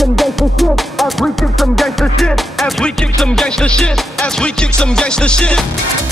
some gangster shit. As we kick some gangster shit. As we kick some gangster shit. As we kick some gangster shit.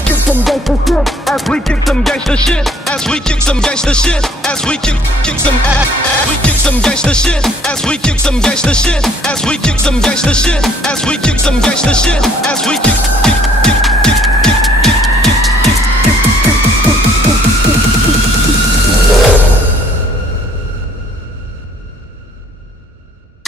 Kick some gangster shit. As we kick some gangster shit. As we kick some gangster shit. As we kick kick some ass. We kick some gangster shit. As we kick some gangster shit. As we kick some gangster shit. As we kick some gangster shit. As we kick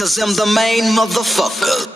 Cause I'm the main motherfucker.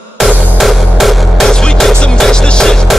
We kick some gangster shit.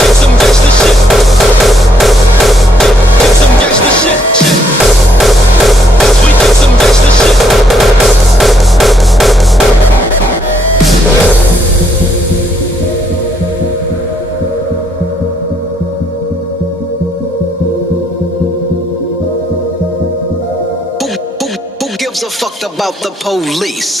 Fuck about the police?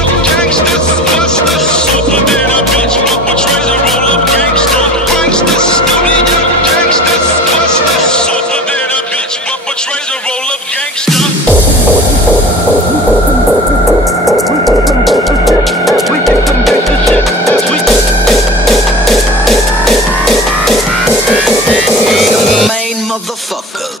Motherfucker.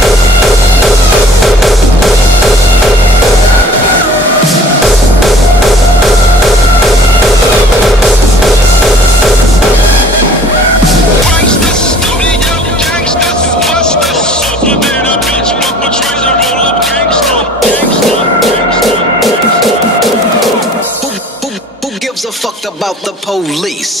fuck about the police.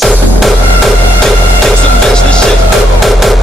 Some business shit.